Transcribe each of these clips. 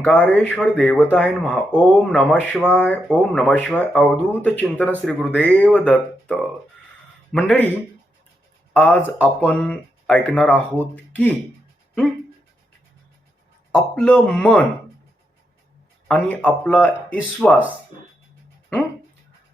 ओंकारेश्वर देवताय महा ओम नम शिवाय ओम नम शिवाय अवधूत चिंतन श्री गुरुदेव दत्त. मंडळी आज आपण ऐकणार आहोत की आपलं मन आणि आपला विश्वास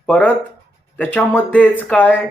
परत त्याच्यामध्येच काय?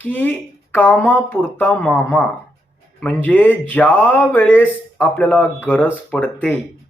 की कामापुरता मामा म्हणजे ज्या वेळेस आपल्याला गरज पडते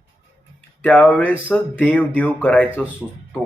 त्यावेळेस देव देव करायचं सुचतो.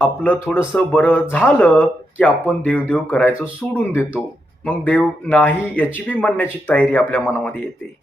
आपलं थोडंसं बरं झालं की आपण देव देव करायचं सोडून देतो. मग देव नाही याची बी म्हणण्याची तयारी आपल्या मनामध्ये येते.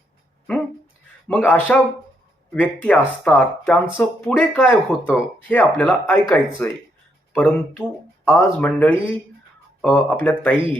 मग अशा व्यक्ती असतात त्यांचं पुढे काय होतं हे आपल्याला ऐकायचं आहे परंतु आज मंडळी आपल्या ताई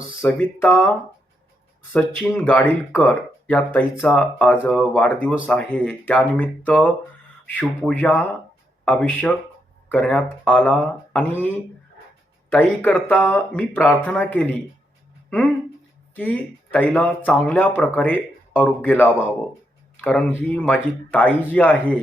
सविता सचिन गाडीलकर या ताईचा आज वाढदिवस आहे. त्यानिमित्त शिवपूजा अभिषेक करण्यात आला आणि ताईकरता मी प्रार्थना केली की ताईला चांगल्या प्रकारे आरोग्य लाभावं. कारण ही माझी ताई जी आहे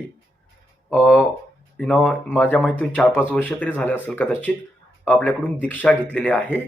हिनं माझ्या माहितीतून चार पाच वर्ष तरी झाले असेल कदाचित आपल्याकडून दीक्षा घेतलेली आहे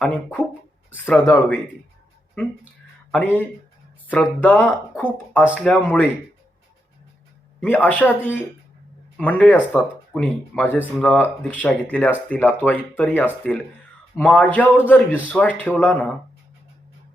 आणि खूप श्रद्धाळू आहे ती आणि श्रद्धा खूप असल्यामुळे मी अशा जी मंडळी असतात. कुणी माझे समजा दीक्षा घेतलेल्या असतील अथवा इतरही असतील माझ्यावर जर विश्वास ठेवला ना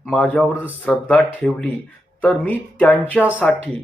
माझ्यावर जर श्रद्धा ठेवली तर मी त्यांच्यासाठी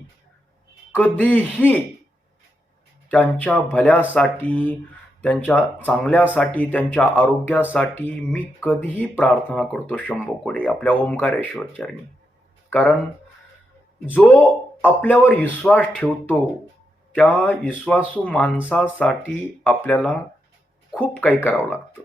कधीही त्यांच्या भल्यासाठी त्यांच्या चांगल्यासाठी त्यांच्या आरोग्यासाठी मी कधीही प्रार्थना करतो शंभोकडे आपल्या ओंकारेश्वर चरणी. कारण जो आपल्यावर विश्वास ठेवतो त्या विश्वासू माणसासाठी आपल्याला खूप काही करावं लागतं.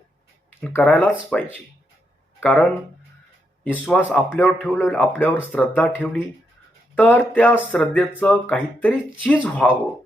करायलाच पाहिजे. कारण विश्वास आपल्यावर ठेवलं आपल्यावर श्रद्धा ठेवली तर त्या श्रद्धेचं काहीतरी चीज व्हावं.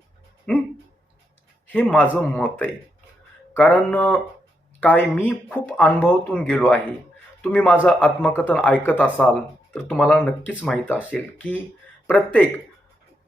हे? माझं मत आहे. कारण काय मी खूप अनुभवातून गेलो आहे. तुम्ही माझं आत्मकथन ऐकत असाल तर तुम्हाला नक्कीच माहीत असेल की प्रत्येक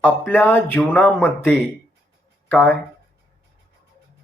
आपल्या जीवनामध्ये काय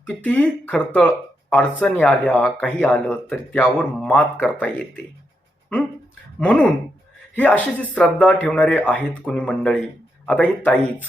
किती खडतळ अडचणी आल्या काही आलं तर त्यावर मात करता येते. म्हणून ही अशी जी श्रद्धा ठेवणारे आहेत कुणी मंडळी आता ही ताईच.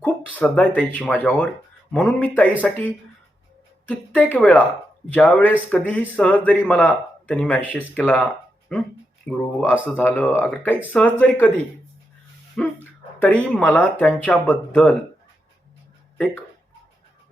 खूप श्रद्धा आहे ताईची माझ्यावर. म्हणून मी ताईसाठी कित्येक वेळा ज्यावेळेस कधीही सहज जरी मला त्यांनी मॅसेज केला गुरु असं झालं अगर काही सहज जरी कधी तरी मला त्यांच्याबद्दल एक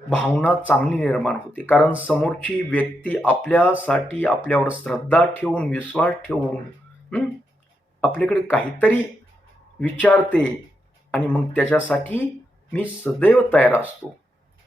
भावना चांगली निर्माण होते. कारण समोरची व्यक्ती आपल्यासाठी आपल्यावर श्रद्धा ठेवून विश्वास ठेवून आपल्याकडे काहीतरी विचारते आणि मग त्याच्यासाठी मी सदैव तयार असतो.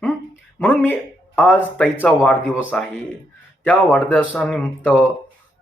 म्हणून मी आज ताईचा वाढदिवस आहे. त्या वाढदिवसानिमित्त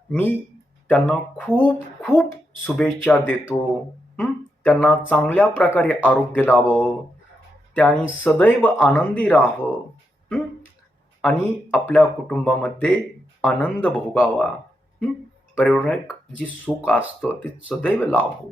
मी त्यांना खूप खूप शुभेच्छा देतो. त्यांना चांगल्या प्रकारे आरोग्य लावं त्यांनी सदैव आनंदी राहावं आणि आपल्या कुटुंबामध्ये आनंद भोगावा. हं? जी सुख असतं ते सदैव लाभो.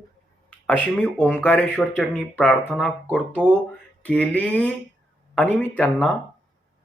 अशी मी ओंकारेश्वर चरणी प्रार्थना करतो केली आणि मी त्यांना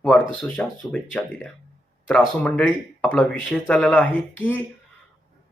वाढदिवसाच्या शुभेच्छा दिल्या. तर असो मंडळी आपला विषय चाललेला आहे की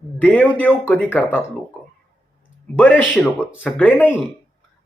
देवदेव कधी करतात लोक? बरेचसे लोक सगळे नाही.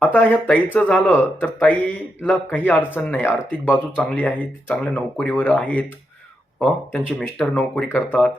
आता ह्या ताईचं झालं तर ताईला काही अडचण नाही. आर्थिक बाजू चांगली आहे चांगल्या नोकरीवर आहेत. त्यांचे मिस्टर नोकरी करतात.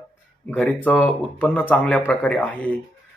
घरीचं उत्पन्न चांगल्या प्रकारे आहे.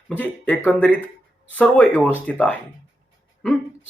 म्हणजे एकंदरीत सर्व व्यवस्थित आहे.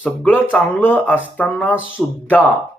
सगळं चांगलं असताना सुद्धा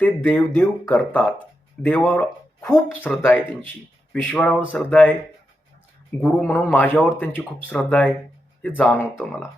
ते देवदेव करतात. देवावर खूप श्रद्धा आहे त्यांची. विश्वावर श्रद्धा आहे. गुरु म्हणून माझ्यावर त्यांची खूप श्रद्धा आहे. हे जाणवतं मला.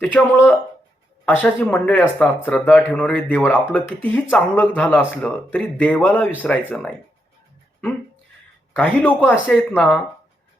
त्याच्यामुळं अशा जी मंडळी असतात श्रद्धा ठेवणारे देवावर आपलं कितीही चांगलं झालं असलं तरी देवाला विसरायचं नाही. काही लोक असे आहेत ना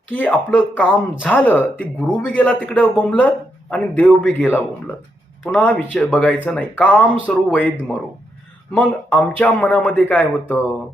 की आपलं काम झालं ती गुरु बी गेला तिकडं बोंबलत आणि देव बी गेला बोंबलत पुन्हा विचार बघायचं नाही. काम सर्व वैद मरो. मग आमच्या मनामध्ये काय होतं?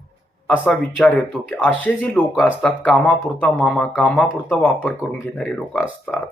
असा विचार येतो की असे जे लोक असतात कामापुरता मामा कामापुरता वापर करून घेणारे लोक असतात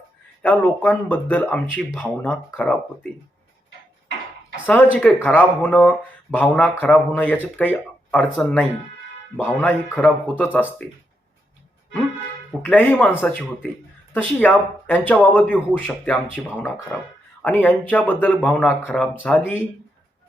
या लोकांबद्दल आमची भावना खराब होते. सहज काही खराब होणं भावना खराब होणं याच्यात काही अडचण नाही. भावना ही खराब होतच असते. कुठल्याही माणसाची होते. तशी या यांच्याबाबत बी होऊ शकते आमची भावना खराब. आणि यांच्याबद्दल भावना खराब झाली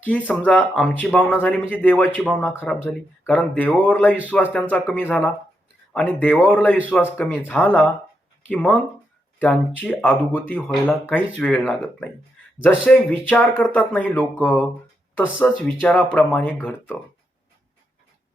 की समजा आमची भावना झाली म्हणजे देवाची भावना खराब झाली. कारण देवावरला विश्वास त्यांचा कमी झाला. आणि देवावरला विश्वास कमी झाला की मग त्यांची अधोगती व्हायला काहीच वेळ लागत नाही. जसे विचार करतात नाही लोक तसंच विचाराप्रमाणे घडतं.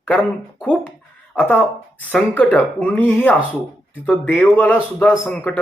कारण खूप आता संकट कुणीही असो तिथं देवाला सुद्धा संकट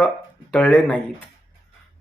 टळले नाहीत.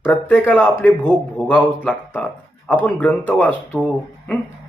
प्रत्येकाला आपले भोग भोगावंच लागतात. आपण ग्रंथ वाचतो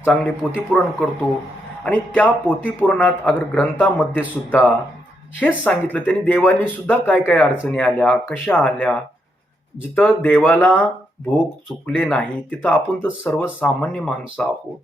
चांगले पोतीपुरण करतो. आणि त्या पोतीपुरणात अगर ग्रंथामध्ये सुद्धा हेच सांगितलं त्यांनी देवानी सुद्धा काय काय अडचणी आल्या कशा आल्या? जिथं देवाला भोग चुकले नाही तिथं आपण तर सर्वसामान्य माणसं आहोत.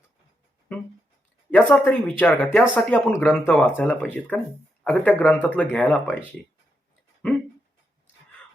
याचा तरी विचार का त्यासाठी आपण ग्रंथ वाचायला पाहिजेत का नाही? अगर त्या ग्रंथातलं घ्यायला पाहिजे.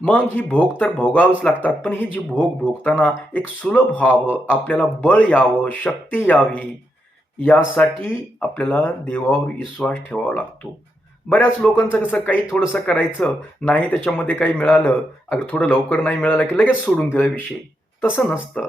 मग ही भोग तर भोगावंच लागतात पण ही जी भोग भोगताना एक सुलभ व्हावं आपल्याला बळ यावं शक्ती यावी यासाठी आपल्याला देवावर विश्वास ठेवावा लागतो. बऱ्याच लोकांचं कसं काही थोडंसं करायचं नाही त्याच्यामध्ये काही मिळालं अगर थोडं लवकर नाही मिळालं की लगेच सोडून दिला विषय. तसं नसतं.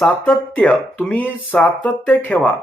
सातत्य तुम्ही सातत्य ठेवा.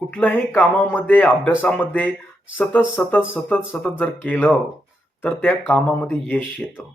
कुठल्याही कामामध्ये अभ्यासामध्ये सतत सतत सतत सतत जर केलं तर त्या कामामध्ये यश येतं.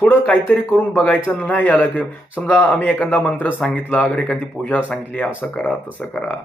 थोडं काहीतरी करून बघायचं नाही आलं की समजा आम्ही एखादा मंत्र सांगितला अगर एखादी पूजा सांगितली असं करा तसं करा.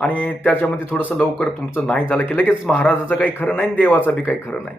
आणि त्याच्यामध्ये थोडंसं लवकर तुमचं नाही झालं की लगेच महाराजाचं काही खरं नाही देवाचं बी काही खरं नाही.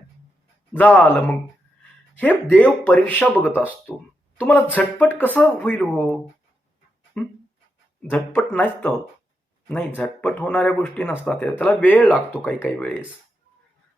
झालं मग. हे देव परीक्षा बघत असतो. तुम्हाला झटपट कसं होईल हो? झटपट नाहीच तर. नाही झटपट होणाऱ्या गोष्टी नसतात. त्याला वेळ लागतो काही काही वेळेस.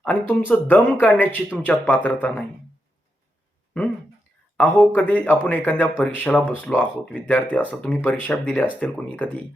आणि तुमचं दम काढण्याची तुमच्यात पात्रता नाही. अहो कधी आपण एखाद्या परीक्षेला बसलो आहोत विद्यार्थी असं तुम्ही परीक्षा दिली असतील कोणी कधी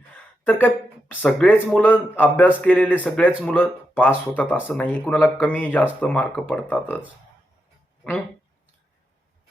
तर काय सगळेच मुलं अभ्यास केलेले सगळेच मुलं पास होतात असं नाही कुणाला कमी जास्त मार्क पडतातच.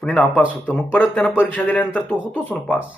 कुणी नापास होतं मग परत त्यांना परीक्षा दिल्यानंतर तो होतोच ना पास.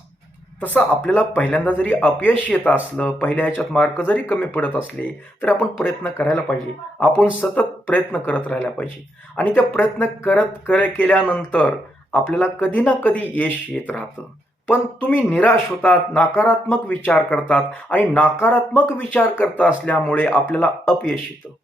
तसं आपल्याला पहिल्यांदा जरी अपयश येत असलं पहिल्या ह्याच्यात मार्क जरी कमी पडत असले तर आपण प्रयत्न करायला पाहिजे. आपण सतत प्रयत्न करत राहायला पाहिजे. आणि त्या प्रयत्न करत कर केल्यानंतर आपल्याला कधी ना कधी यश येत राहतं. पण तुम्ही निराश होतात नकारात्मक विचार करतात आणि नकारात्मक विचार करत असल्यामुळे आपल्याला अपयश येतं.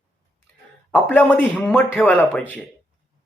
आपल्यामध्ये हिंमत ठेवायला पाहिजे.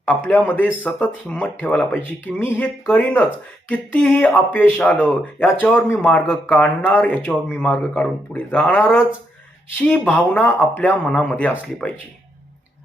आपल्यामध्ये सतत हिंमत ठेवायला पाहिजे की मी हे करीनच. कितीही अपयश आलं याच्यावर मी मार्ग काढणार याच्यावर मी मार्ग काढून पुढे जाणारच. ही भावना आपल्या मनामध्ये असली पाहिजे.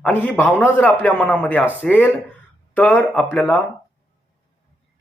आणि ही भावना जर आपल्या मनामध्ये असेल तर आपल्याला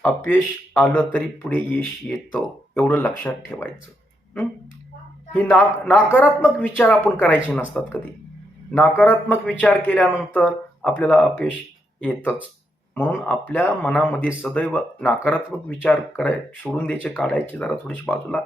अपयश आलं तरी पुढे यश येतं एवढं लक्षात ठेवायचं. ही? नाक नकारात्मक विचार आपण करायचे नसतात कधी. नकारात्मक विचार केल्यानंतर आपल्याला अपयश येतच. म्हणून आपल्या मनामध्ये सदैव नकारात्मक विचार कराय सोडून द्यायचे काढायचे जरा थोडीशी बाजूला.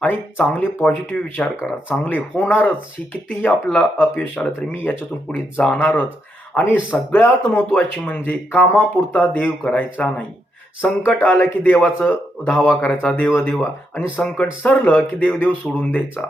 आणि चांगले पॉझिटिव्ह विचार करा. चांगले होणारच. ही कितीही आपल्याला अपयश आलं तरी मी याच्यातून पुढे जाणारच. आणि सगळ्यात महत्त्वाची म्हणजे कामापुरता देव करायचा नाही. संकट आलं की देवाचं धावा करायचा देव देवा. आणि संकट सरलं की देव देव सोडून द्यायचा.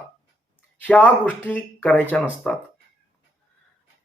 ह्या गोष्टी करायच्या नसतात.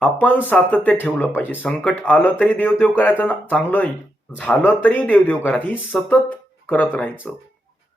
आपण सातत्य ठेवलं पाहिजे. संकट आलं तरी देवदेव करायचं चांगलं झालं तरी देवदेव करायचं. ही सतत करत राहायचं.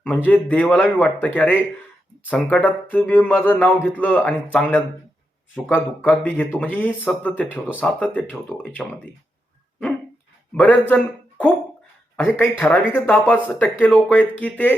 म्हणजे देवाला बी वाटतं की अरे संकटात बी माझं नाव घेतलं आणि चांगल्या सुखात दुःखात बी घेतो. म्हणजे ही सातत्य ठेवतो सातत्य ठेवतो याच्यामध्ये. बरेच जण खूप असे काही ठराविक दहा पाच टक्के लोक आहेत की ते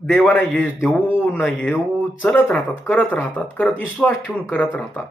देवाला यश देऊ न येऊ चलत राहतात करत राहतात करत विश्वास ठेवून करत राहतात.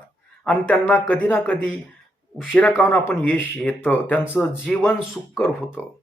आणि त्यांना कधी ना कधी उशिरा काहून आपण यश येतं त्यांचं जीवन सुकर होतं.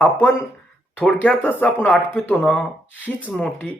आपण थोडक्यातच आपण आटपितो ना हीच मोठी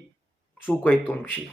चूक आहे तुमची.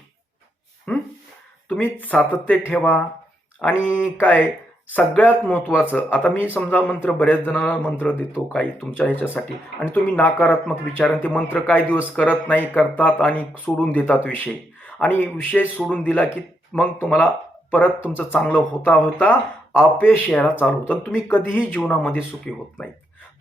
तुम्ही सातत्य ठेवा आणि काय सगळ्यात महत्त्वाचं आता मी समजा मंत्र बऱ्याच जणांना मंत्र देतो काही तुमच्या ह्याच्यासाठी आणि तुम्ही नकारात्मक विचार आणि ते मंत्र काही दिवस करत नाही करतात आणि सोडून देतात विषय. आणि विषय सोडून दिला की मग तुम्हाला परत तुमचं चांगलं होता होता अपयश यायला चालू होतं. आणि तुम्ही कधीही जीवनामध्ये सुखी होत नाही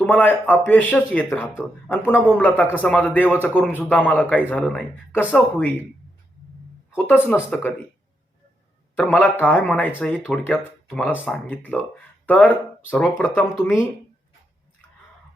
तुम्हाला अपयशच येत राहतं. आणि पुन्हा बोंबलाता कसं माझं देवाचं करून सुद्धा मला काही झालं नाही. कसं होईल? होतच नसतं कधी. तर मला काय म्हणायचं हे थोडक्यात तुम्हाला सांगितलं. तर सर्वप्रथम तुम्ही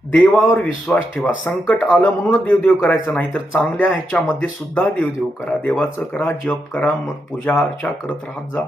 देवावर विश्वास ठेवा. संकट आलं म्हणून देवदेव करायचं नाही तर चांगल्या ह्याच्यामध्ये सुद्धा देवदेव करा. देवाचं करा जप करा मग पूजा अर्चा करत राहत जा.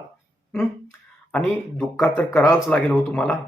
आणि दुःखात तर करावंच लागेल हो तुम्हाला.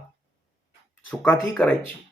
सुखातही करायची.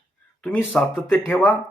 तुम्ही सातत्य ठेवा.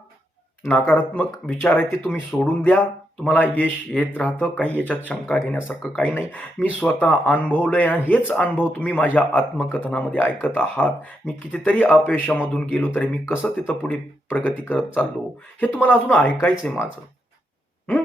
नकारात्मक विचार आहे ते तुम्ही सोडून द्या. तुम्हाला यश येत राहतं काही याच्यात शंका घेण्यासारखं काही नाही. मी स्वतः अनुभवलंय आणि हेच अनुभव तुम्ही माझ्या आत्मकथनामध्ये ऐकत आहात. मी कितीतरी अपयशामधून गेलो तरी मी कसं तिथं पुढे प्रगती करत चाललो? हे तुम्हाला अजून ऐकायचंय माझं.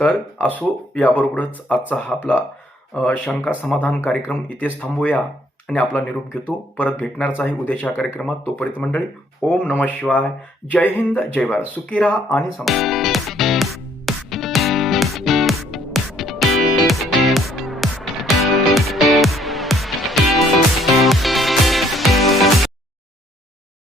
तर असो याबरोबरच आजचा हा आपला शंका समाधान कार्यक्रम इथेच थांबूया आणि आपला निरोप घेतो. परत भेटणारच आहे उद्याच्या कार्यक्रमात. तोपर्यंत मंडळी ओम नम शिवाय. जय हिंद जय भारत. सुखी राहा आणि समाधान